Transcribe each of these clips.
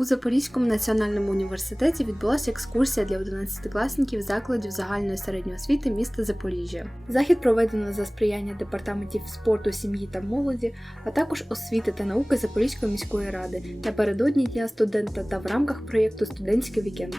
У Запорізькому національному університеті відбулася екскурсія для 11-класників закладів загальної середньої освіти міста Запоріжжя. Захід проведено за сприяння департаментів спорту, сім'ї та молоді, а також освіти та науки Запорізької міської ради напередодні Дня студента та в рамках проєкту Студентський вікенд.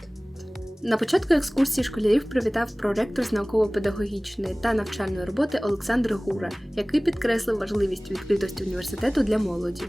На початку екскурсії школярів привітав проректор з науково-педагогічної та навчальної роботи Олександр Гура, який підкреслив важливість відкритості університету для молоді.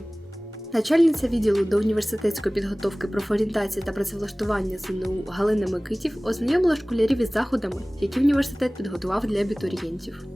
Начальниця відділу до університетської підготовки профорієнтації та працевлаштування ЗНУ Галина Микитів ознайомила школярів із заходами, які університет підготував для абітурієнтів.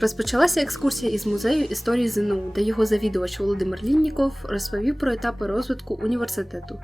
Розпочалася екскурсія із музею історії ЗНУ, де його завідувач Володимир Лінніков розповів про етапи розвитку університету.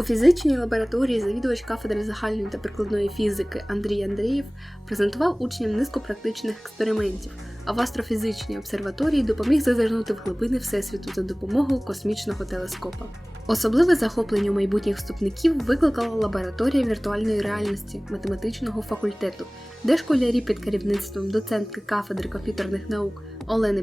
У фізичній лабораторії завідувач кафедри загальної та прикладної фізики Андрій Андрієв презентував учням низку практичних експериментів, а в астрофізичній обсерваторії допоміг зазирнути в глибини Всесвіту за допомогою космічного телескопа. Особливе захоплення майбутніх вступників викликала лабораторія віртуальної реальності математичного факультету, де школярі під керівництвом доцентки кафедри комп'ютерних наук Олени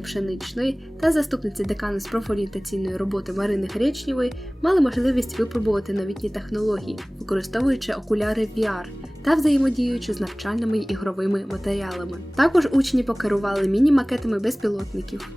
Пшеничної та заступниці декана з профорієнтаційної роботи Марини Гречнєвої мали можливість випробувати новітні технології, використовуючи окуляри VR та взаємодіючи з навчальними ігровими матеріалами. Також учні покерували міні-макетами безпілотників.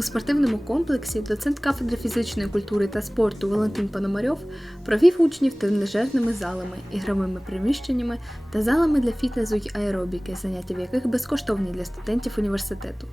У спортивному комплексі доцент кафедри фізичної культури та спорту Валентин Пономарьов провів учнів тренажерними залами, ігровими приміщеннями та залами для фітнесу й аеробіки, заняття в яких безкоштовні для студентів університету.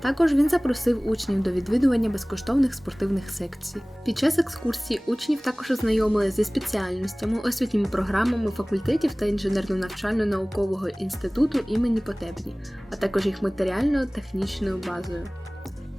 Також він запросив учнів до відвідування безкоштовних спортивних секцій. Під час екскурсії учнів також ознайомили зі спеціальностями, освітніми програмами факультетів та інженерно-навчально-наукового інституту імені Потебні, а також їх матеріально-технічною базою.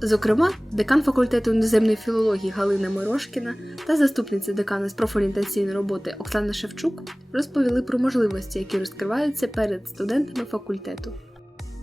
Зокрема, декан факультету іноземної філології Галина Мирошкіна та заступниця декана з профорієнтаційної роботи Оксана Шевчук розповіли про можливості, які розкриваються перед студентами факультету.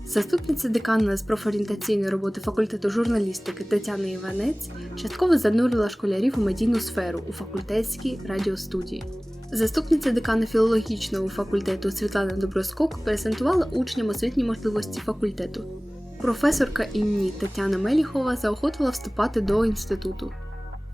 Заступниця декана з профорієнтаційної роботи факультету журналістики Тетяна Іванець частково занурила школярів у медійну сферу у факультетській радіостудії. Заступниця декана філологічного факультету Світлана Доброскок презентувала учням освітні можливості факультету. Професорка ІННІ Тетяна Меліхова заохотила вступати до інституту.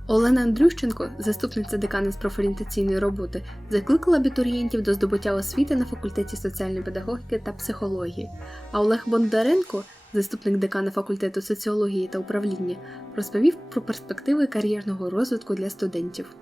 Олена Андрющенко, заступниця декана з профорієнтаційної роботи, закликала абітурієнтів до здобуття освіти на факультеті соціальної педагогіки та психології. А Олег Бондаренко, заступник декана факультету соціології та управління, розповів про перспективи кар'єрного розвитку для студентів.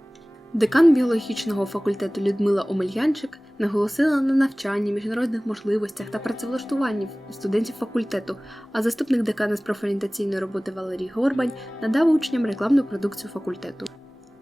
Декан біологічного факультету Людмила Омельянчик наголосила на навчанні, міжнародних можливостях та працевлаштуванні студентів факультету, а заступник декана з профорієнтаційної роботи Валерій Горбань надав учням рекламну продукцію факультету.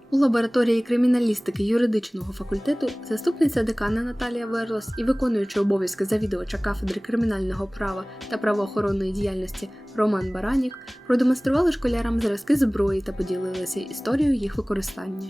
У лабораторії криміналістики юридичного факультету заступниця декана Наталія Верлос і виконуючи обов'язки завідувача кафедри кримінального права та правоохоронної діяльності Роман Баранік продемонстрували школярам зразки зброї та поділилися історією їх використання.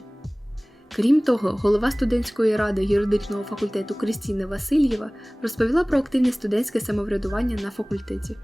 Крім того, голова студентської ради юридичного факультету Крістіна Васильєва розповіла про активне студентське самоврядування на факультеті.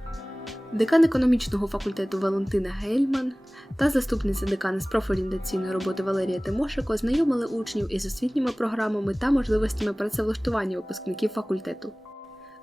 Декан економічного факультету Валентина Гельман та заступниця декана з профорієнтаційної роботи Валерія Тимошико знайомили учнів із освітніми програмами та можливостями працевлаштування випускників факультету.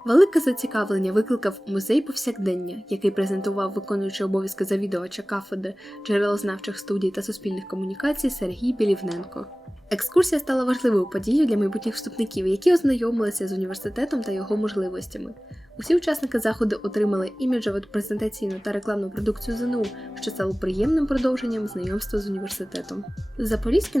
Велике зацікавлення викликав музей повсякдення, який презентував виконуючий обов'язки завідувача кафедри джерелознавчих студій та суспільних комунікацій Сергій Білівненко. Екскурсія стала важливою подією для майбутніх вступників, які ознайомилися з університетом та його можливостями. Усі учасники заходу отримали іміджеву презентаційну та рекламну продукцію ЗНУ, що стало приємним продовженням знайомства з університетом. Запорізький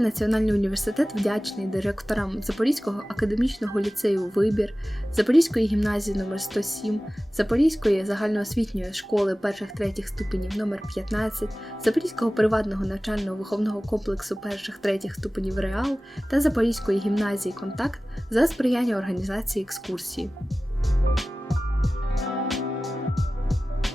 національний університет вдячний директорам Запорізького академічного ліцею Вибір, Запорізької гімназії номер 107 Запорізької загальноосвітньої школи перших третіх ступенів номер 15 Запорізького приватного навчального виховного комплексу перших третіх ступенів Реал та Запорізької гімназії Контакт за сприяння організації екскурсії.